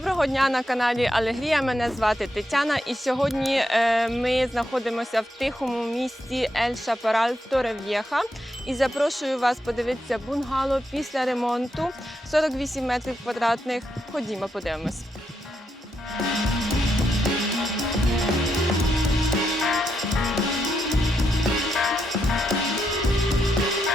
Доброго дня на каналі Алегрія. Мене звати Тетяна, і сьогодні е, ми знаходимося в тихому місті Ель Шапараль Торев'єха. І запрошую вас подивитися бунгало після ремонту 48 метрів квадратних. Ходімо, подивимось.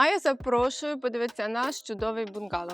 А я запрошую подивитися наш чудовий бунгало.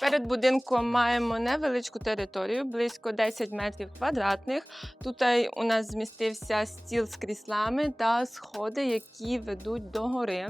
Перед будинком маємо невеличку територію, близько 10 метрів квадратних. Тут у нас змістився стіл з кріслами та сходи, які ведуть до гори.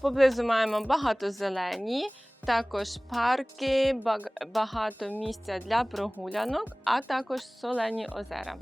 Поблизу маємо багато зелені, також парки, багато місця для прогулянок, а також солені озера.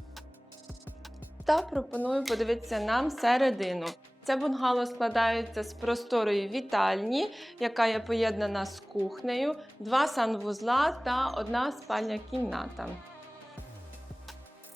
Та пропоную подивитися нам середину. Це бунгало складається з просторої вітальні, яка є поєднана з кухнею, два санвузла та одна спальня кімната.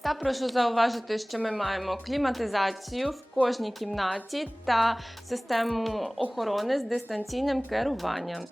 Та прошу зауважити, що ми маємо кліматизацію в кожній кімнаті та систему охорони з дистанційним керуванням.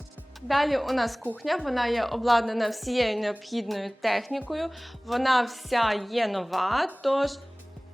Далі у нас кухня, вона є обладнана всією необхідною технікою. Вона вся є нова, тож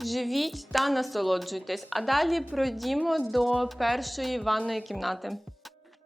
живіть та насолоджуйтесь. А далі пройдімо до першої ванної кімнати.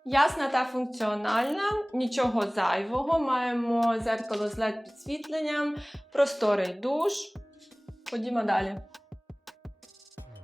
Ясна та функціональна, нічого зайвого. Маємо зеркало з led підсвітленням, просторий душ. Ходімо далі.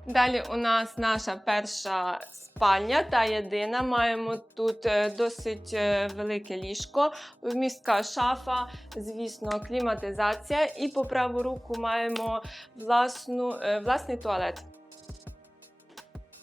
Далі у нас наша перша спальня та єдина. Маємо тут е, досить е, велике ліжко, вмістка шафа, звісно, кліматизація. І по праву руку маємо власну, е, власний туалет.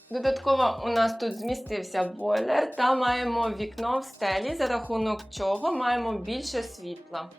Додатково у нас тут змістився бойлер та маємо вікно в стелі, за рахунок чого маємо більше світла.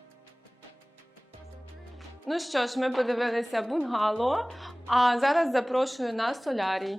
Ну що ж, ми подивилися бунгало, а зараз запрошую на солярій.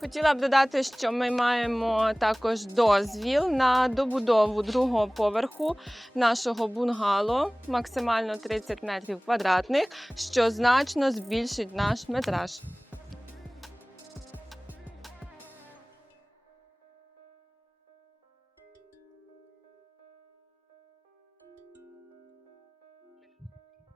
Хотіла б додати, що ми маємо також дозвіл на добудову другого поверху нашого бунгало, максимально 30 метрів квадратних, що значно збільшить наш метраж.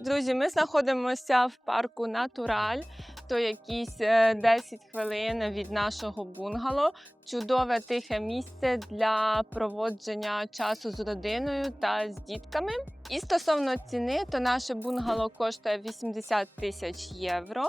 Друзі, ми знаходимося в парку Натураль, то якісь е, 10 хвилин від нашого бунгало. Чудове тихе місце для проводження часу з родиною та з дітками. І стосовно ціни, то наше бунгало коштує 80 тисяч євро.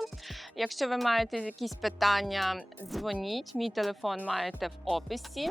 Якщо ви маєте якісь питання, дзвоніть. Мій телефон маєте в описі.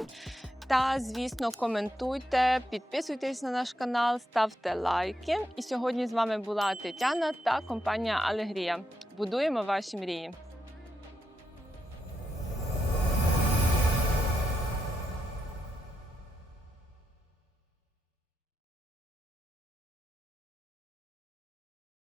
Та, звісно, коментуйте, підписуйтесь на наш канал, ставте лайки. І сьогодні з вами була Тетяна та компанія Алегрія. Будуємо ваші мрії.